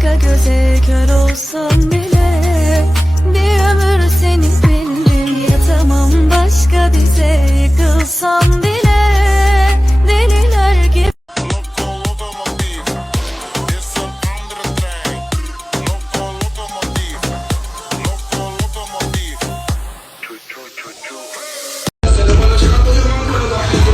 başka göze kör olsam bile Bir ömür seni bildim yatamam başka dize Yıkılsam bile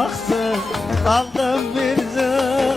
baktım Kaldım bir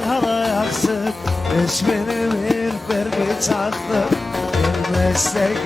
halayaksın Resmini bir vergi çaktım Bir meslek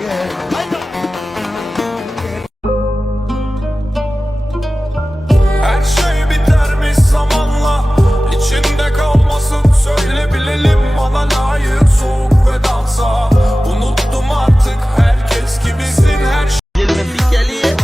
Her şey bitermiş zamanla. İçinde kalmasın söyle bilelim Bana layık soğuk ve dansa Unuttum artık herkes gibisin. Her şey Bir geliye.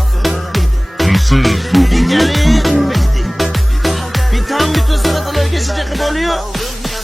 Bir geliye.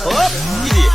Hop gidiyor.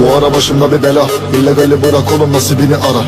Bu ara başımda bir bela. Bille beli bırak oğlum nasibini ara.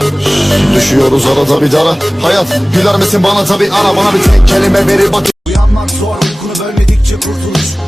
Düşüyoruz arada bir dara Hayat güler misin bana? Tabi ara Bana bir tek kelime veri bak Uyanmak zor uykunu bölmedikçe kurtuluş.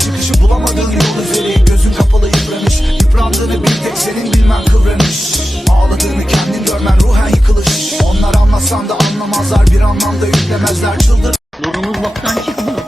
Senin bilmen kıvranış Ağladığını kendin görmen ruhen yıkılış Onlar anlasan da anlamazlar Bir anlamda yüklemezler çıldır Durumumuz boktan çıkmıyor.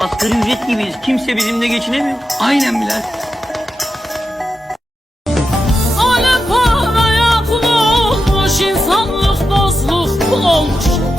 Asgari ücret gibiyiz. Kimse bizimle geçinemiyor. Aynen Bilal.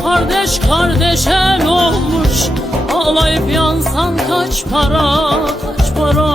Kardeş kardeşe ne olmuş? Ağlayıp yansan kaç para, kaç para?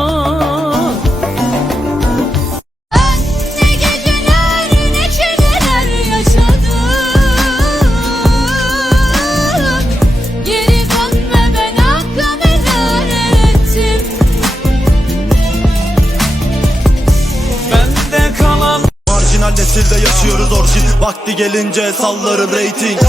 Nesilde yaşıyoruz orijin Vakti gelince sallarım rating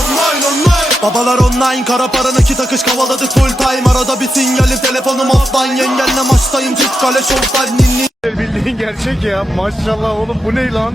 Babalar online kara para nakit akış kavaladık full time. Arada bir sinyalim telefonum offline. Yengenle maçtayım çift kale showtime ninni Bildiğin gerçek ya. Maşallah oğlum bu ne lan?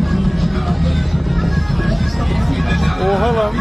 Oha lan